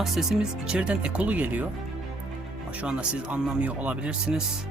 Anda sesimiz içeriden ekolu geliyor. Şu anda siz anlamıyor olabilirsiniz.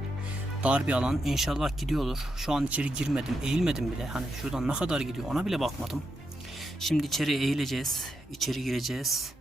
Dar bir alan inşallah gidiyordur. Şu an içeri girmedim, eğilmedim bile. Hani şuradan ne kadar gidiyor ona bile bakmadım. Şimdi içeri eğileceğiz, içeri gireceğiz.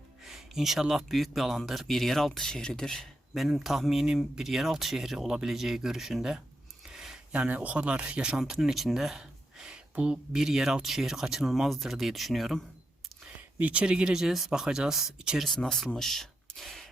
İnşallah büyük bir alandır, bir yeraltı şehridir. Benim tahminim bir yeraltı şehri olabileceği görüşünde. Yani o kadar yaşantının içinde bu bir yeraltı şehri kaçınılmazdır diye düşünüyorum. Bir içeri gireceğiz, bakacağız içerisi nasılmış.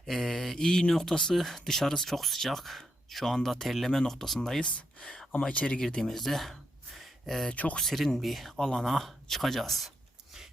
Ee, iyi noktası dışarısı çok sıcak. Şu anda terleme noktasındayız. Ama içeri girdiğimizde e, çok serin bir alana çıkacağız.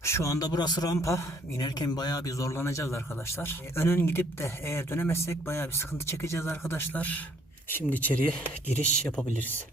Şu anda burası rampa. İnerken bayağı bir zorlanacağız arkadaşlar. Ee, Önen gidip de eğer dönemezsek bayağı bir sıkıntı çekeceğiz arkadaşlar. Şimdi içeriye giriş yapabiliriz.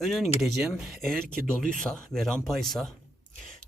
Önön gireceğim. Eğer ki doluysa ve rampaysa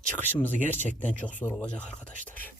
çıkışımız gerçekten çok zor olacak arkadaşlar.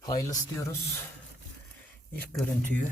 Hayırlısı diyoruz. İlk görüntüyü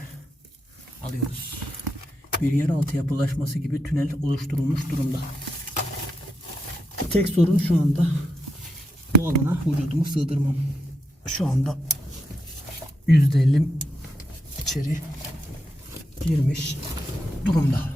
alıyoruz. Bir yeraltı yapılaşması gibi tünel oluşturulmuş durumda. Tek sorun şu anda bu alana vücudumu sığdırmam. Şu anda %50 içeri girmiş durumda.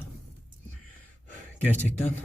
Gerçekten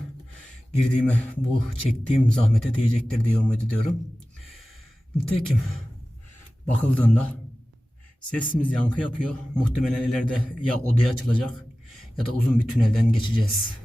girdiğime bu çektiğim zahmete değecektir diye umut ediyorum. Nitekim bakıldığında sesimiz yankı yapıyor. Muhtemelen ileride ya odaya açılacak ya da uzun bir tünelden geçeceğiz.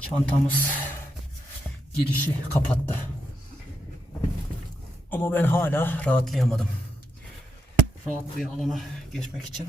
Çantamız girişi kapattı. Ama ben hala rahatlayamadım. Rahat bir alana geçmek için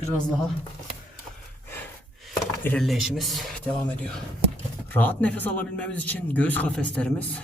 biraz daha ilerleyişimiz devam ediyor. Rahat nefes alabilmemiz için göğüs kafeslerimiz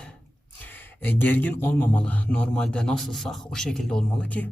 e, gergin olmamalı. Normalde nasılsak o şekilde olmalı ki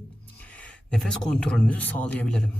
nefes kontrolümüzü sağlayabilirim.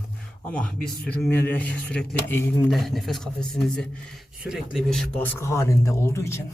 Ama biz sürünmeyerek sürekli eğimde nefes kafesinizi sürekli bir baskı halinde olduğu için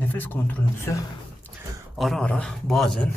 nefes kontrolümüzü ara ara bazen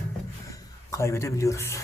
kaybedebiliyoruz.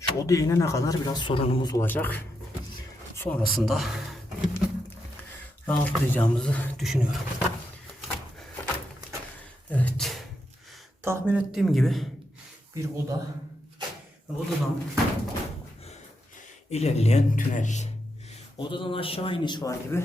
Şu odaya inene kadar biraz sorunumuz olacak. Sonrasında rahatlayacağımızı düşünüyorum. Evet. Tahmin ettiğim gibi bir oda ve odadan ilerleyen tünel. Odadan aşağı iniş var gibi.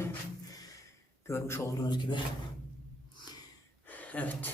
Görmüş olduğunuz gibi. Evet.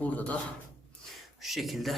Burada da şu şekilde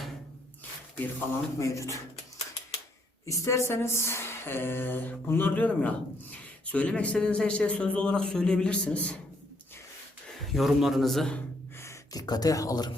bir alan mevcut. İsterseniz eee, bunlar diyorum ya söylemek istediğiniz her şeyi sözlü olarak söyleyebilirsiniz. Yorumlarınızı dikkate alırım.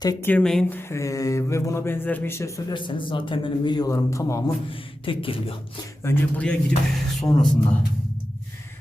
Tek girmeyin eee, ve buna benzer bir şey söylerseniz zaten benim videolarım tamamı tek giriliyor. Önce buraya girip sonrasında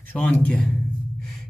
şu anki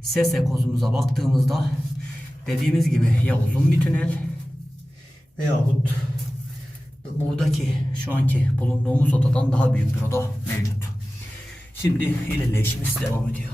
ses ekozumuza baktığımızda dediğimiz gibi ya uzun bir tünel veyahut buradaki şu anki bulunduğumuz odadan daha büyük bir oda mevcut. Şimdi ilerleyişimiz devam ediyor.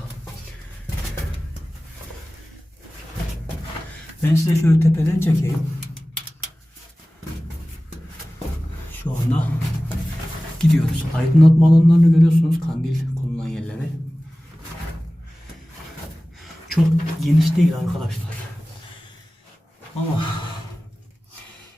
Ben size şöyle tepeden çekeyim. Şu anda gidiyoruz. Aydınlatma alanlarını görüyorsunuz. Kandil konulan yerleri. Çok geniş değil arkadaşlar. Ama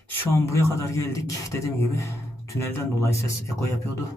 şu an buraya kadar geldik. Dediğim gibi tünelden dolayı ses eko yapıyordu.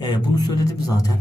Ee, bunu söyledim zaten.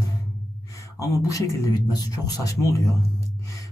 Ama bu şekilde bitmesi çok saçma oluyor.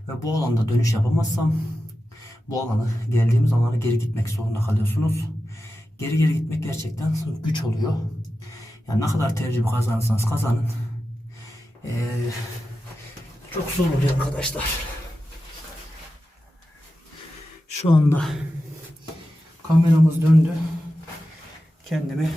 Ve bu alanda dönüş yapamazsam bu alanı geldiğimiz alana geri gitmek zorunda kalıyorsunuz. Geri geri gitmek gerçekten güç oluyor. Yani ne kadar tecrübe kazanırsanız kazanın. Ee, çok zor oluyor arkadaşlar. Şu anda kameramız döndü. Kendimi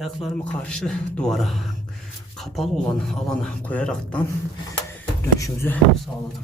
ayaklarımı karşı duvara kapalı olan alana koyaraktan dönüşümüzü sağladım.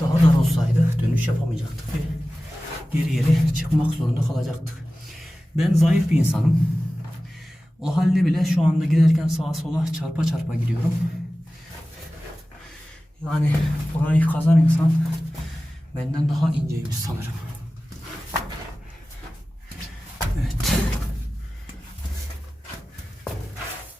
Daha dar olsaydı dönüş yapamayacaktık ve geri geri çıkmak zorunda kalacaktık. Ben zayıf bir insanım. O halde bile şu anda giderken sağa sola çarpa çarpa gidiyorum. Yani orayı kazan insan benden daha inceymiş sanırım. Evet.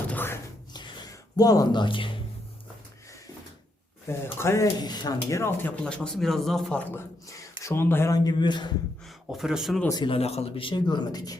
Çıkardık. Bu alandaki e, kaya yani yeraltı yapılaşması biraz daha farklı. Şu anda herhangi bir operasyon odasıyla alakalı bir şey görmedik.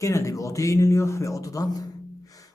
Genelde bir odaya iniliyor ve odadan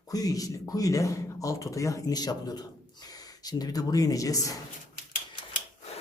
kuyu, kuyu ile alt odaya iniş yapılıyordu. Şimdi bir de buraya ineceğiz.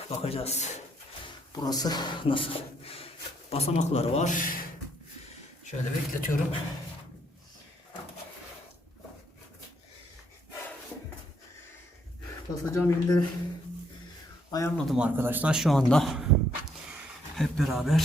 Bakacağız. Burası nasıl? Basamakları var. Şöyle bekletiyorum. Basacağım illeri ayarladım arkadaşlar. Şu anda hep beraber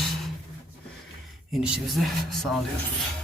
inişimizi sağlıyoruz.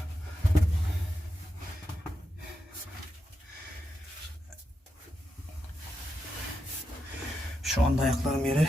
Şu anda ayaklarım yere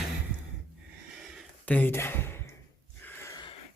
değdi.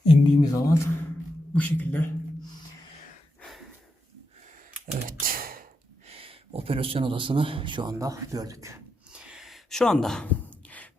İndiğimiz alan bu şekilde. Evet. Operasyon odasını şu anda gördük. Şu anda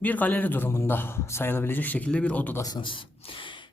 bir galeri durumunda sayılabilecek şekilde bir odadasınız.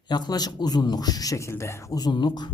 Yaklaşık uzunluk şu şekilde. Uzunluk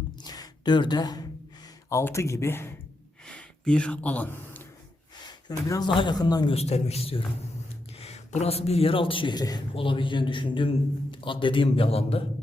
4'e 6 gibi bir alan. Şöyle biraz daha yakından göstermek istiyorum. Burası bir yeraltı şehri olabileceğini düşündüğüm, dediğim bir alandı.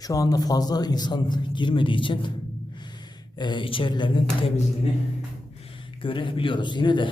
Şu anda fazla insan girmediği için e, içerilerinin temizliğini görebiliyoruz. Yine de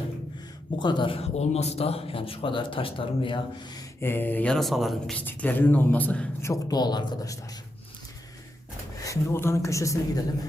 bu kadar olması da yani şu kadar taşların veya e, yarasaların pisliklerinin olması çok doğal arkadaşlar. Şimdi odanın köşesine gidelim.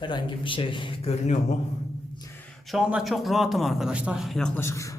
Herhangi bir şey görünüyor mu? Şu anda çok rahatım arkadaşlar. Yaklaşık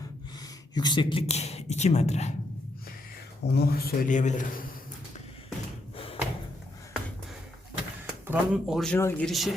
yükseklik 2 metre. Onu söyleyebilirim. Buranın orijinal girişi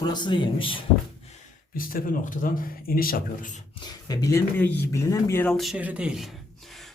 burası değilmiş. Biz tepe noktadan iniş yapıyoruz. Ve bilinen bir, bilinen bir yeraltı şehri değil.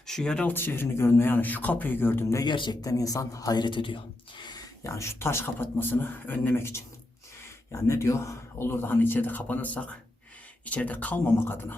Şu yeraltı şehrini gördüğümde yani şu kapıyı gördüğümde gerçekten insan hayret ediyor. Yani şu taş kapatmasını önlemek için. Yani ne diyor? Olur da hani içeride kapanırsak içeride kalmamak adına.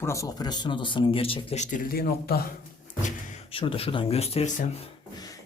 Burası operasyon odasının gerçekleştirildiği nokta. Şurada şuradan gösterirsem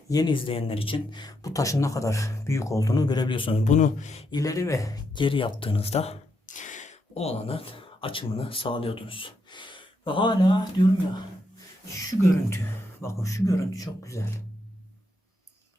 yeni izleyenler için bu taşın ne kadar büyük olduğunu görebiliyorsunuz. Bunu ileri ve geri yaptığınızda o alanın açımını sağlıyordunuz. Ve hala diyorum ya şu görüntü bakın şu görüntü çok güzel.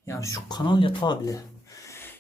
Yani şu kanal yatağı bile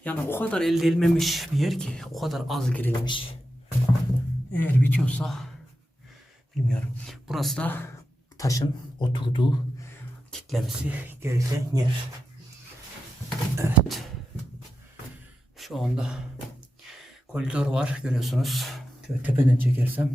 yani o kadar elde edilmemiş bir yer ki o kadar az girilmiş. Eğer bitiyorsa bilmiyorum. Burası da taşın oturduğu kitlemesi gereken yer. Evet. Şu anda koridor var görüyorsunuz. Şöyle tepeden çekersem.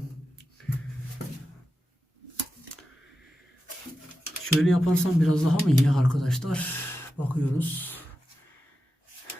Şöyle yaparsam biraz daha mı iyi arkadaşlar? Bakıyoruz.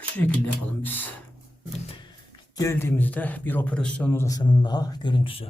Şu şekilde yapalım biz. Geldiğimizde bir operasyon odasının daha görüntüsü.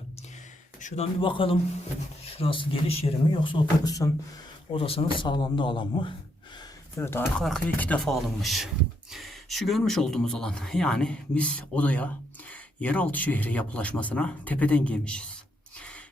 Şuradan bir bakalım. Şurası geliş yeri mi yoksa operasyon odasının salonda alan mı? Evet arka arkaya iki defa alınmış. Şu görmüş olduğumuz alan yani biz odaya yeraltı şehri yapılaşmasına tepeden girmişiz.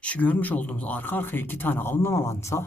Şu görmüş olduğumuz arka arkaya iki tane alınan alansa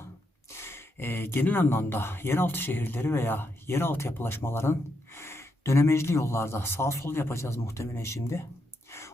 e, genel anlamda yeraltı şehirleri veya yeraltı yapılaşmaların dönemecli yollarda sağ sol yapacağız muhtemelen şimdi.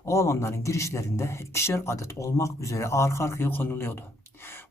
O alanların girişlerinde ikişer adet olmak üzere arka arkaya konuluyordu.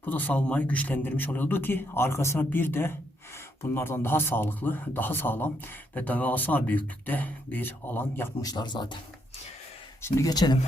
Bu da savunmayı güçlendirmiş oluyordu ki arkasına bir de bunlardan daha sağlıklı, daha sağlam ve devasa büyüklükte bir alan yapmışlar zaten. Şimdi geçelim.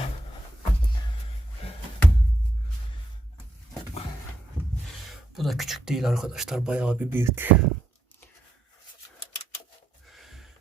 Bu da küçük değil arkadaşlar. Bayağı bir büyük.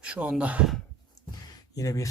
Şu anda yine bir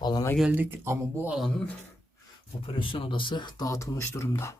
alana geldik ama bu alanın operasyon odası dağıtılmış durumda.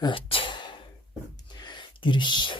Evet. Giriş.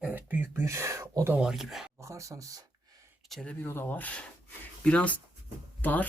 Evet büyük bir oda var gibi. Bakarsanız içeride bir oda var. Biraz dar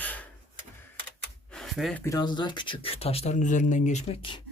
ve biraz da küçük. Taşların üzerinden geçmek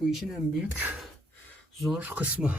bu işin en büyük zor kısmı.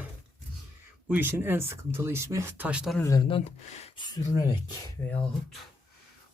Bu işin en sıkıntılı ismi taşların üzerinden sürünerek veyahut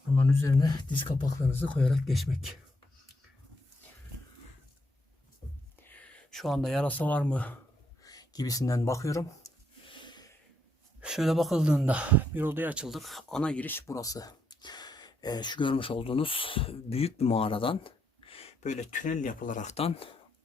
onların üzerine diz kapaklarınızı koyarak geçmek. Şu anda yarası var mı gibisinden bakıyorum. Şöyle bakıldığında bir odaya açıldık. Ana giriş burası. Ee, şu görmüş olduğunuz büyük bir mağaradan böyle tünel yapılaraktan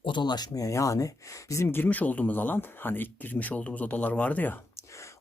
odalaşmaya yani bizim girmiş olduğumuz alan hani ilk girmiş olduğumuz odalar vardı ya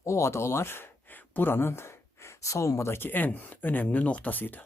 o odalar buranın savunmadaki en önemli noktasıydı.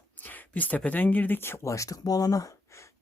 Biz tepeden girdik, ulaştık bu alana.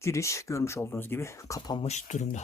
Giriş görmüş olduğunuz gibi kapanmış durumda.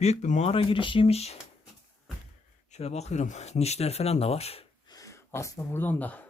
Büyük bir mağara girişiymiş. Şöyle bakıyorum nişler falan da var. Aslında buradan da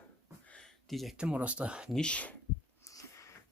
diyecektim orası da niş.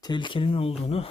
Tehlikenin olduğunu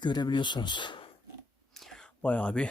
görebiliyorsunuz. Bayağı bir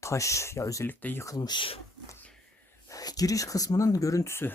taş ya özellikle yıkılmış. Giriş kısmının görüntüsü.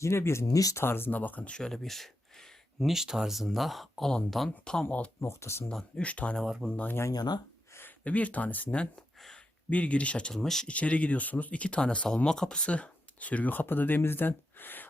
Yine bir niş tarzında bakın şöyle bir niş tarzında alandan tam alt noktasından 3 tane var bundan yan yana ve bir tanesinden bir giriş açılmış. İçeri gidiyorsunuz. iki tane savunma kapısı sürgü kapı dediğimizden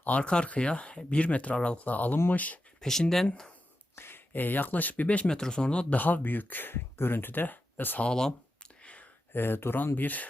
arka arkaya 1 metre aralıkla alınmış. Peşinden e, yaklaşık bir 5 metre sonra daha büyük görüntüde ve sağlam e, duran bir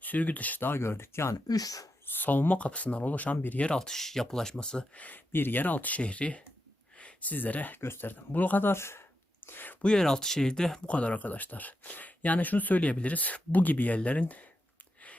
sürgü dışı daha gördük. Yani 3 savunma kapısından oluşan bir yeraltı yapılaşması, bir yeraltı şehri sizlere gösterdim. Bu kadar. Bu yeraltı şehirde bu kadar arkadaşlar. Yani şunu söyleyebiliriz. Bu gibi yerlerin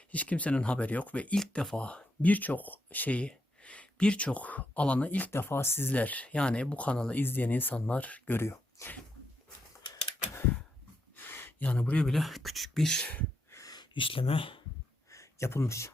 hiç kimsenin haberi yok ve ilk defa birçok şeyi, birçok alanı ilk defa sizler yani bu kanalı izleyen insanlar görüyor. Yani buraya bile küçük bir işleme yapılmış.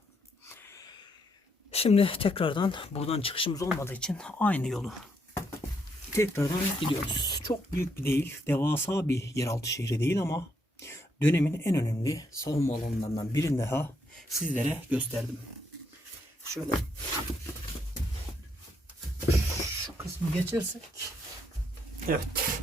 Şimdi tekrardan buradan çıkışımız olmadığı için aynı yolu tekrardan gidiyoruz. Çok büyük bir değil, devasa bir yeraltı şehri değil ama dönemin en önemli savunma alanlarından birini daha sizlere gösterdim. Şöyle kısmı geçersek evet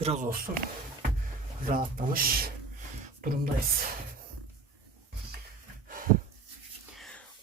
biraz olsun rahatlamış durumdayız.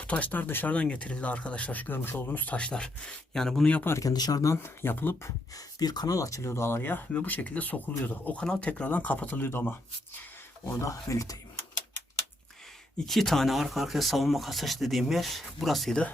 Bu taşlar dışarıdan getirildi arkadaşlar. Görmüş olduğunuz taşlar. Yani bunu yaparken dışarıdan yapılıp bir kanal açılıyordu araya ve bu şekilde sokuluyordu. O kanal tekrardan kapatılıyordu ama. Onu da belirteyim. İki tane arka arkaya savunma kasış dediğim yer burasıydı.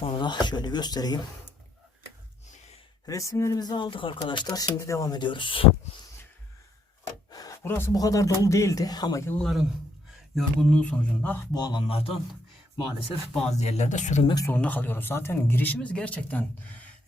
Onu da şöyle göstereyim. Resimlerimizi aldık arkadaşlar. Şimdi devam ediyoruz. Burası bu kadar dolu değildi ama yılların yorgunluğu sonucunda bu alanlardan maalesef bazı yerlerde sürünmek zorunda kalıyoruz. Zaten girişimiz gerçekten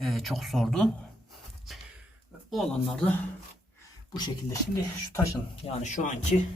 e, çok zordu. Bu alanlarda bu şekilde. Şimdi şu taşın yani şu anki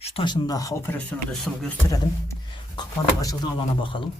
şu taşın da operasyon odasını gösterelim. Kapanıp açıldığı alana bakalım.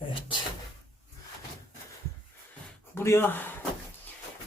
Evet. Buraya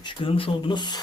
şu görmüş olduğunuz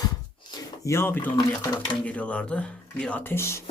yağ bidonunu yakaraktan geliyorlardı. Bir ateş.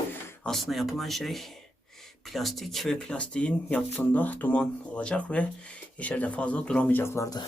Aslında yapılan şey plastik ve plastiğin yaptığında duman olacak ve içeride fazla duramayacaklardı.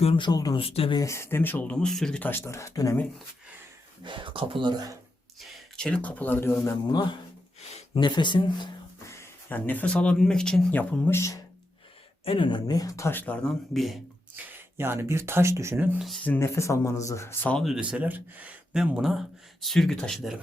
Görmüş olduğunuz deme, demiş olduğumuz sürgü taşları dönemin kapıları. Çelik kapıları diyorum ben buna. Nefesin yani nefes alabilmek için yapılmış en önemli taşlardan biri. Yani bir taş düşünün. Sizin nefes almanızı sağlıyor deseler ben buna sürgü taşı derim.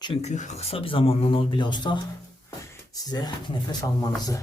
Çünkü kısa bir zamanlığına bile olsa size nefes almanızı,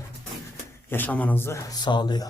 yaşamanızı sağlıyor.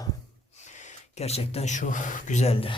Gerçekten şu güzeldi.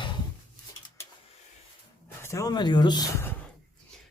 Devam ediyoruz.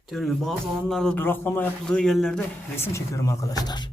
Diyorum ya, bazı alanlarda duraklama yapıldığı yerlerde resim çekiyorum arkadaşlar.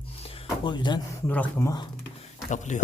O yüzden duraklama yapılıyor.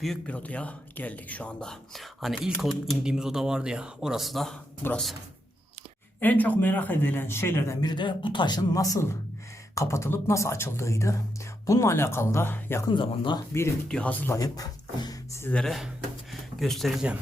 Büyük bir odaya geldik şu anda. Hani ilk indiğimiz oda vardı ya orası da burası. En çok merak edilen şeylerden biri de bu taşın nasıl kapatılıp nasıl açıldığıydı. Bununla alakalı da yakın zamanda bir video hazırlayıp sizlere göstereceğim.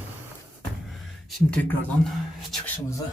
Şimdi tekrardan çıkışımızı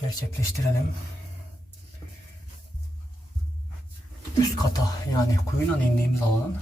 gerçekleştirelim. Üst kata yani kuyudan indiğimiz alanın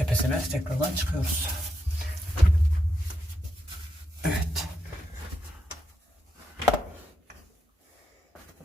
tepesine tekrardan çıkıyoruz. Evet.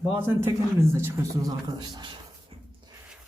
Bazen tek çıkıyorsunuz arkadaşlar.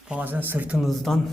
Bazen sırtınızdan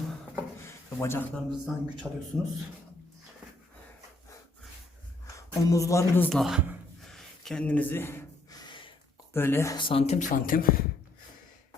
ve bacaklarınızdan güç alıyorsunuz. Omuzlarınızla kendinizi böyle santim santim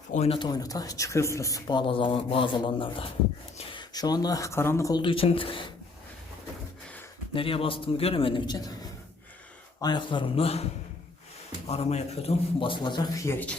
oynata oynata çıkıyorsunuz bazı, zaman, bazı alanlarda. Şu anda karanlık olduğu için nereye bastığımı göremediğim için ayaklarımla arama yapıyordum basılacak yer için.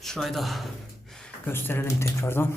Şurayı da gösterelim tekrardan.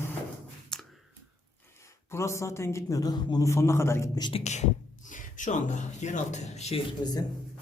Burası zaten gitmiyordu. Bunun sonuna kadar gitmiştik. Şu anda yeraltı şehrimizin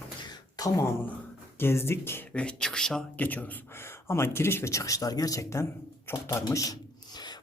tamamını gezdik ve çıkışa geçiyoruz. Ama giriş ve çıkışlar gerçekten çok darmış.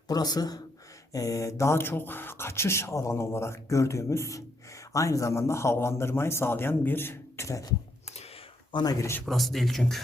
Burası eee, daha çok kaçış alanı olarak gördüğümüz aynı zamanda havalandırmayı sağlayan bir tünel. Ana giriş burası değil çünkü.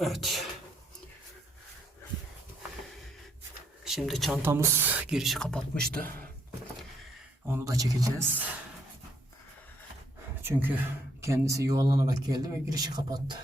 Evet. Şimdi çantamız girişi kapatmıştı. Onu da çekeceğiz. Çünkü kendisi yuvarlanarak geldi ve girişi kapattı.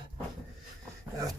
Evet.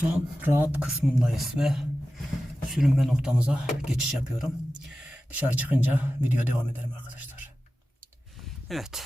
Son rahat kısmındayız ve sürünme noktamıza geçiş yapıyorum. Dışarı çıkınca video devam ederim arkadaşlar. Evet.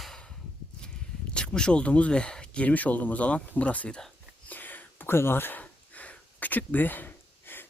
Çıkmış olduğumuz ve girmiş olduğumuz alan burasıydı. Bu kadar küçük bir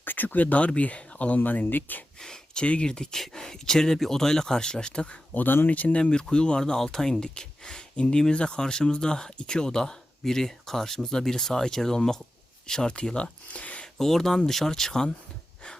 küçük ve dar bir alandan indik. İçeri girdik. İçeride bir odayla karşılaştık. Odanın içinden bir kuyu vardı. Alta indik. İndiğimizde karşımızda iki oda. Biri karşımızda, biri sağ içeride olmak şartıyla. Ve oradan dışarı çıkan,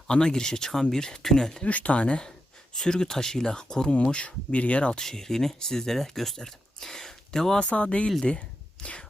ana girişe çıkan bir tünel. Üç tane sürgü taşıyla korunmuş bir yeraltı şehrini sizlere gösterdim. Devasa değildi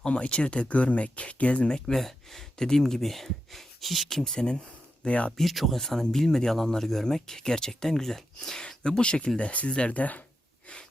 ama içeride görmek, gezmek ve dediğim gibi hiç kimsenin veya birçok insanın bilmediği alanları görmek gerçekten güzel. Ve bu şekilde sizler de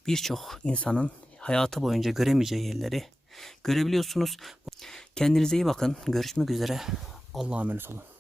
birçok insanın hayatı boyunca göremeyeceği yerleri görebiliyorsunuz. Kendinize iyi bakın. Görüşmek üzere. Allah'a emanet olun.